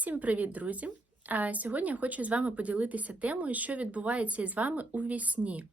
Всім привіт, друзі! Сьогодні я хочу з вами поділитися темою, що відбувається із вами у вісні.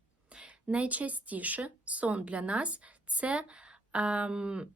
Найчастіше сон для нас це ем,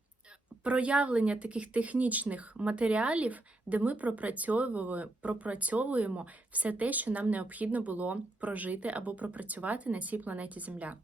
проявлення таких технічних матеріалів, де ми пропрацьовуємо, пропрацьовуємо все те, що нам необхідно було прожити або пропрацювати на цій планеті Земля.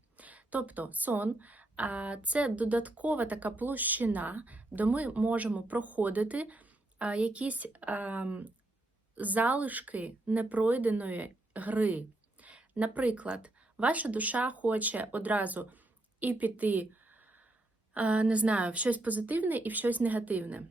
Тобто сон це додаткова така площина, де ми можемо проходити якісь а, залишки непройденої гри. Наприклад, ваша душа хоче одразу і піти, а, не знаю, в щось позитивне і в щось негативне.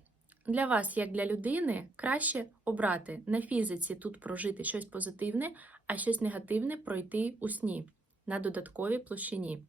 Для вас, як для людини, краще обрати на фізиці тут прожити щось позитивне, а щось негативне пройти у сні на додатковій площині.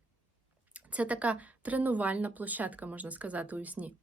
Це така тренувальна площадка, можна сказати, у сні.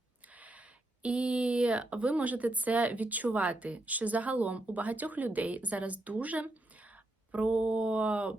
І ви можете це відчувати, що загалом у багатьох людей зараз дуже про...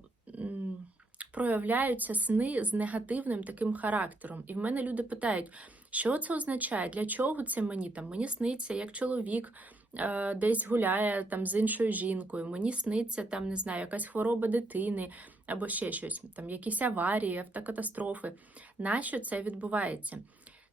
проявляються сни з негативним таким характером. І в мене люди питають, що це означає, для чого це мені там? Мені сниться, як чоловік е, десь гуляє там з іншою жінкою, мені сниться там, не знаю, якась хвороба дитини або ще щось, там якісь аварії, автокатастрофи. Нащо це відбувається?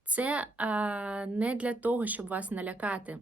Це а, не для того, щоб вас налякати,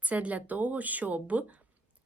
це для того, щоб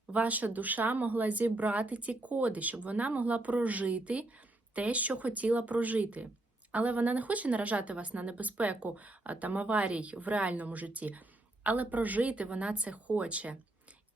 ваша душа могла зібрати ці коди, щоб вона могла прожити те, що хотіла прожити. Але вона не хоче наражати вас на небезпеку там аварій в реальному житті, але прожити вона це хоче.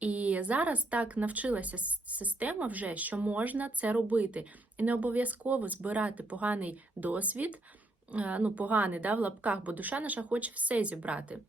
І зараз так навчилася система вже, що можна це робити. І не обов'язково збирати поганий досвід, ну, поганий да, в лапках, бо душа наша хоче все зібрати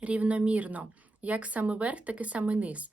рівномірно, як саме верх, так і саме низ.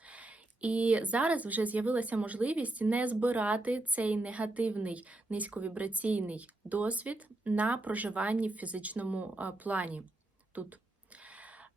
І зараз вже з'явилася можливість не збирати цей негативний низьковібраційний досвід на проживанні в фізичному плані. Тут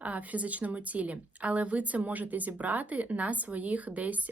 в фізичному тілі, але ви це можете зібрати на своїх десь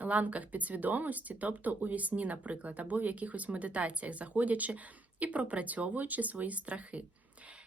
ланках підсвідомості, тобто у вісні, наприклад, або в якихось медитаціях, заходячи і пропрацьовуючи свої страхи.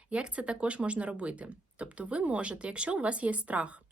Як це також можна робити? Тобто, ви можете, якщо у вас є страх,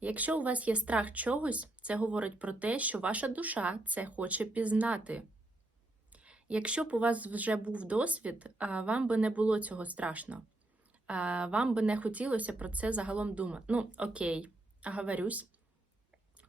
якщо у вас є страх чогось, це говорить про те, що ваша душа це хоче пізнати. Якщо б у вас вже був досвід, вам би не було цього страшно вам би не хотілося про це загалом думати. Ну, окей, говорюсь.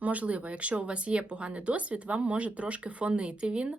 Можливо, якщо у вас є поганий досвід, вам може трошки фонити він,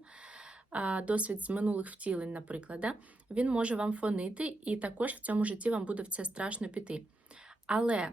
досвід з минулих втілень, наприклад, да? він може вам фонити, і також в цьому житті вам буде в це страшно піти. Але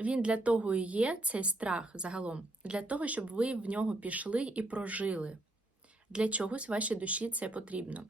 він для того і є, цей страх загалом, для того, щоб ви в нього пішли і прожили. Для чогось вашій душі це потрібно.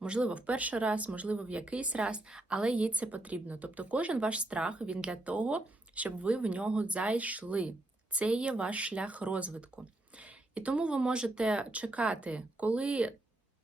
Можливо, в перший раз, можливо, в якийсь раз, але їй це потрібно. Тобто, кожен ваш страх він для того, щоб ви в нього зайшли. Це є ваш шлях розвитку. І тому ви можете чекати, коли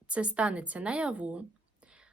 це станеться наяву,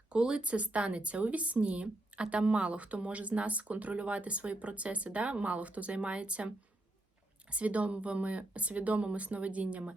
коли це станеться у вісні, а там мало хто може з нас контролювати свої процеси, да? мало хто займається свідомими, свідомими сновидіннями.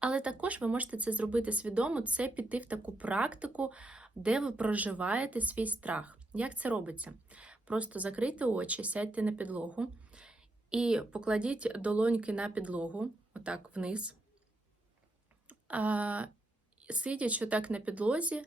Але також ви можете це зробити свідомо, це піти в таку практику, де ви проживаєте свій страх. Як це робиться? Просто закрийте очі, сядьте на підлогу і покладіть долоньки на підлогу, отак вниз. А, Сидячи так на підлозі,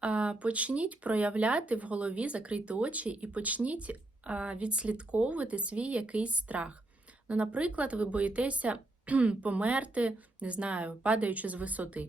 а, почніть проявляти в голові, закрийте очі і почніть а, відслідковувати свій якийсь страх. Ну, Наприклад, ви боїтеся померти, не знаю, падаючи з висоти.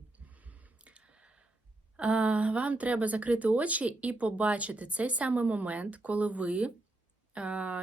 Вам треба закрити очі і побачити цей самий момент, коли ви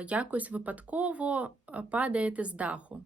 якось випадково падаєте з даху,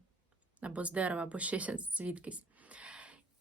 або з дерева, або ще звідкись.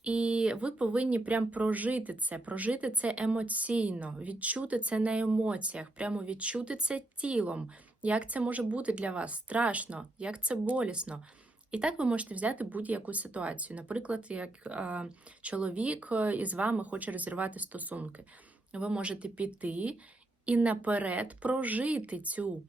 І ви повинні прям прожити це, прожити це емоційно, відчути це на емоціях, прямо відчути це тілом. Як це може бути для вас страшно, як це болісно. І так ви можете взяти будь-яку ситуацію. Наприклад, як е, чоловік е, із вами хоче розірвати стосунки. Ви можете піти і наперед прожити цю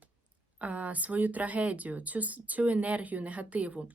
е, свою трагедію, цю, цю енергію негативу.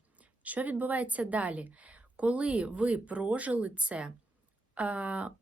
Що відбувається далі? Коли ви прожили це,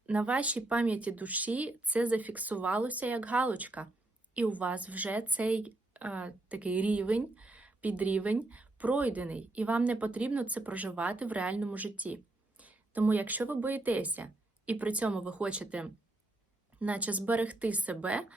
на вашій пам'яті душі це зафіксувалося як галочка, і у вас вже цей такий рівень, підрівень пройдений, і вам не потрібно це проживати в реальному житті. Тому, якщо ви боїтеся, і при цьому ви хочете, наче зберегти себе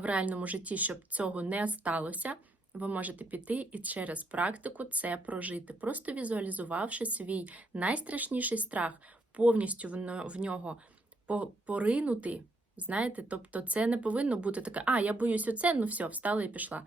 в реальному житті, щоб цього не сталося, ви можете піти і через практику це прожити, просто візуалізувавши свій найстрашніший страх, повністю в нього поринути. Знаєте, тобто це не повинно бути таке, а я боюсь оце, ну все, встала і пішла.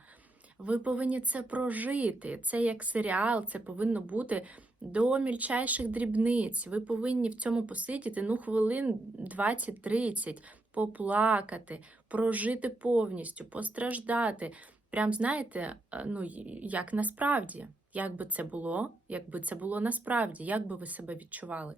Ви повинні це прожити. Це як серіал, це повинно бути до мільчайших дрібниць. Ви повинні в цьому посидіти ну, хвилин 20-30, поплакати, прожити повністю, постраждати. Прям знаєте, е, ну як насправді, як би це було, якби це було насправді, як би ви себе відчували.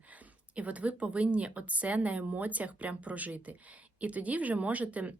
І от ви повинні оце на емоціях прям прожити. І тоді вже можете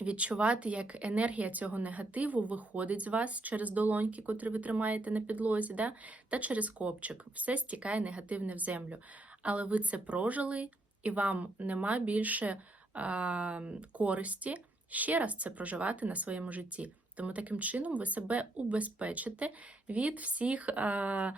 відчувати, як енергія цього негативу виходить з вас через долоньки, котрі ви тримаєте на підлозі, да? та через копчик. Все стікає негативне в землю. Але ви це прожили, і вам нема більше а, користі ще раз це проживати на своєму житті. Тому таким чином ви себе убезпечите від всіх а,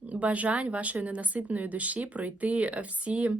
бажань вашої ненаситної душі пройти всі,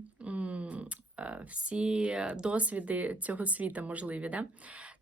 всі досвіди цього світа можливі. Да?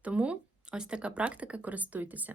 Тому ось така практика, користуйтеся.